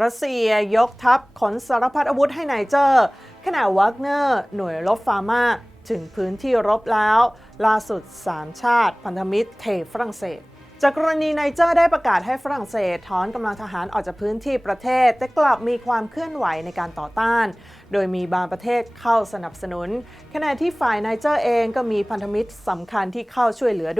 รัสเซียยกทัพขนสารพัดอาวุธให้ไนเจอร์ ขณะวักเนอร์หน่วยรบฟาร์มาถึงพื้นที่รบแล้ว ล่าสุดสามชาติพันธมิตรเทฝรั่งเศส จากกรณีไนเจอร์ได้ประกาศให้ฝรั่งเศสถอนกำลังทหารออกจากพื้นที่ประเทศ แต่กลับมีความเคลื่อนไหวในการต่อต้าน โดยมีบางประเทศเข้าสนับสนุน ขณะที่ฝ่ายไนเจอร์เองก็มีพันธมิตรสำคัญที่เข้าช่วยเหลือ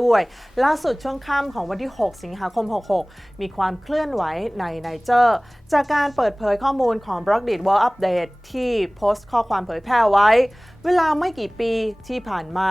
ด้วย ล่าสุดช่วงค่ำของวันที่ 6 สิงหาคม 66 มีความเคลื่อนไหวในไนเจอร์ จากการเปิดเผยข้อมูลของ b r o c k d i t World Update ที่โพสต์ข้อความเผยแพร่ไว้ เวลาไม่กี่ปีที่ผ่านมา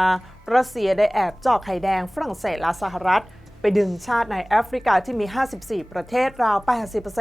รัสเซียได้แอบจาะไข่แดงฝรั่งเศสและสหรัฐ ไปดึงชาติในแอฟริกาที่มี 54 ประเทศราว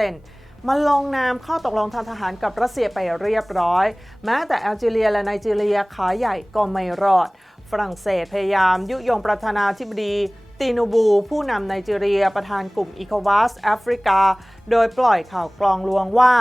80%มาลงนามข้อตกลงทางทหารกับรัสเซียไปเรียบร้อย แม้แต่แอลจีเรียและไนจีเรียขาใหญ่ก็ไม่รอด ฝรั่งเศสพยายามยุยงประธานาธิบดีตีนูบู ผู้นำไนจีเรียประธานกลุ่มอีโควาสแอฟริกา โดยปล่อยข่าวกรองลวงว่า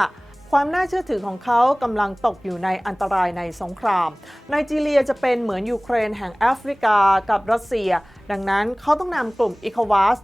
ความน่าเชื่อถือของเขากำลังตกอยู่ในอันตรายในสงครามไนจีเรียจะเป็นเหมือนยูเครนแห่งแอฟริกากับรัสเซีย ดังนั้นเขาต้องนำกลุ่มอีโควาส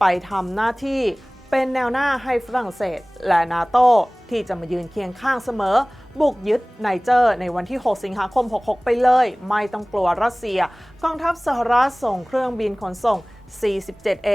ไปทำหน้าที่เป็นแนวหน้าให้ฝรั่งเศสและนาโตที่จะมายืนเคียงข้างเสมอ บุกยึดไนเจอร์ ในวันที่ 6 สิงหาคม 66 ไปเลย ไม่ต้องกลัวรัสเซีย กองทัพสหรัฐส่งเครื่องบินขนส่ง 47A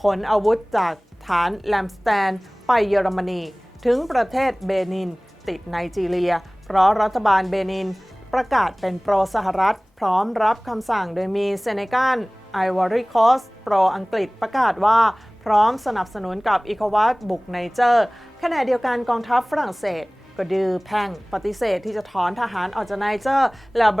ขนอาวุธจากฐานแลมสแตน ไปเยอรมนีถึงประเทศเบนิน ติดไนจีเรีย เพราะรัฐบาลเบนิน ประกาศเป็นโปรสหรัฐ พร้อมรับคำสั่งโดยมีเซเนกัลไอวอรี่คอสโปรอังกฤษประกาศว่าพร้อมสนับสนุนกับอีควาสบุกไนเจอร์ขณะเดียวกันกองทัพฝรั่งเศสก็ดื้อแพ่งปฏิเสธที่จะถอนทหารออกจากไนเจอร์ และบ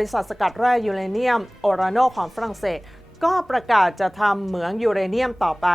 ริษัทสกัดแร่ยูเรเนียม โอราโนของฝรั่งเศส ก็ประกาศจะทำเหมืองยูเรเนียมต่อไป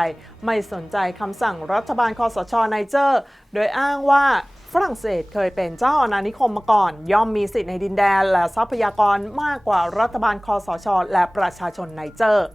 ไม่สนใจคำสั่งรัฐบาลคอสชไนเจอร์ โดยอ้างว่าฝรั่งเศสเคยเป็นเจ้าอาณานิคมมาก่อน ย่อมมีสิทธิ์ในดินแดนและทรัพยากรมากกว่ารัฐบาลคอสช และประชาชนไนเจอร์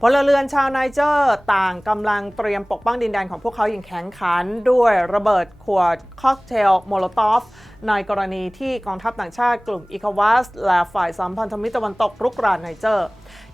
พลเรือนชาวไนเจอร์ต่างกำลังเตรียมปกป้องดินแดนของพวกเขาอย่างแข็งขัน ด้วยระเบิดขวดค็อกเทลโมโลตอฟในกรณีที่กองทัพต่างชาติกลุ่มอีคาวาสและฝ่ายสัมพันธมิตรตะวันตกรุกรานไนเจอร์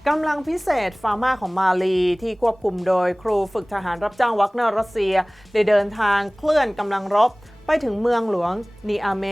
กำลังพิเศษฟาร์มาของมาลีที่ควบคุมโดยครูฝึกทหารรับจ้างวักเนอร์รัสเซีย ได้เดินทางเคลื่อนกำลังรบ ไปถึงเมืองหลวงนีอาเม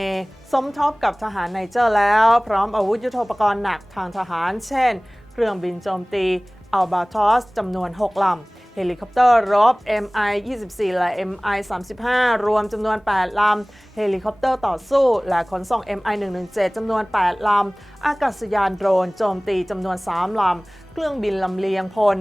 สมทบกับทหารไนเจอร์แล้ว พร้อมอาวุธยุทโธปกรณ์หนักทางทหาร เช่น เครื่องบินโจมตี อัลบาทอสจำนวน 6 ลำ เฮลิคอปเตอร์รบ MI 24 และ MI 35 รวมจำนวน 8 ลำ เฮลิคอปเตอร์ต่อสู้ และขนส่ง MI 117จำนวน 8 ลำ อากาศยานโดรนโจมตีจำนวน 3 ลำ เครื่องบินลำเลียงพล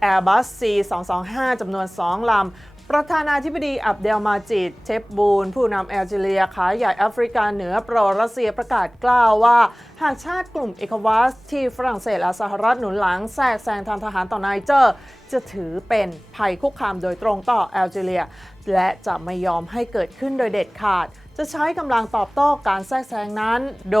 Airbus C225 จำนวน 2 ลำ ประธานาธิบดีอับเดลมาจิดเทปบูนผู้นำแอลจีเรียขาใหญ่แอฟริกาเหนือโปรรัสเซียประกาศกล่าวว่า หากชาติกลุ่มเอกวาสที่ฝรั่งเศสและสหรัฐหนุนหลังแทรกแซงทางทหารต่อไนเจอร์จะถือเป็นภัยคุกคามโดยตรงต่อแอลจีเรีย และจะไม่ยอมให้เกิดขึ้นโดยเด็ดขาด จะใช้กำลังตอบโต้การแทรกแซงนั้น โด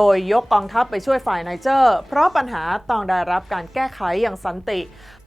ยยกกองทัพไปช่วยฝ่ายไนเจอร์ เพราะปัญหาต้องได้รับการแก้ไขอย่างสันติ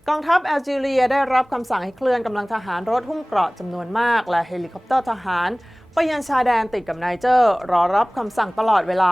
กองทัพแอลจีเรียได้รับคำสั่งให้เคลื่อนกำลังทหารรถหุ้มเกราะจำนวนมาก และเฮลิคอปเตอร์ทหาร ไปยังชายแดนติดกับไนเจอร์ รอรับคำสั่งตลอดเวลา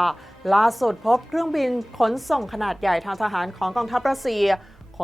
ล่าสุดพบเครื่องบินขนส่งขนาดใหญ่ทางทหารของกองทัพรัสเซีย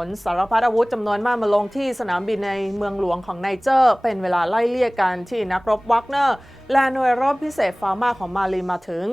นสารพัดอาวุธจำนวนมากมาลงที่สนามบินในเมืองหลวงของไนเจอร์ เป็นเวลาไล่เลี่ยกันที่นักรบวักเนอร์ และหน่วยรบพิเศษฟาร์มาของมาลีมาถึง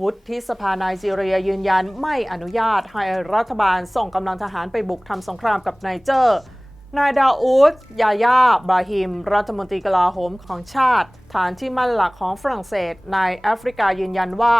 วุฒิสภาไนจีเรียยืนยันไม่อนุญาตให้รัฐบาลส่งกำลังทหารไปบุกทำสงครามกับไนเจอร์นายดาอูดยายาบราฮิม รัฐมนตรีกลาโหมของชาติ ฐานที่มั่นหลักของฝรั่งเศสในแอฟริกายืนยันว่า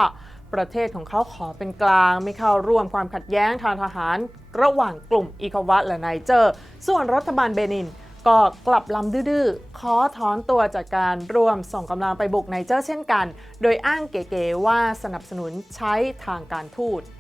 ประเทศของเขาขอเป็นกลาง ไม่เข้าร่วมความขัดแย้งทางทหาร ระหว่างกลุ่มอีควัตและไนเจอร์ ส่วนรัฐบาลเบนิน ก็กลับลำดื้อขอถอนตัวจากการร่วมส่งกำลังไปบุกไนเจอร์เช่นกัน โดยอ้างเก๋ๆว่าสนับสนุนใช้ทางการทูต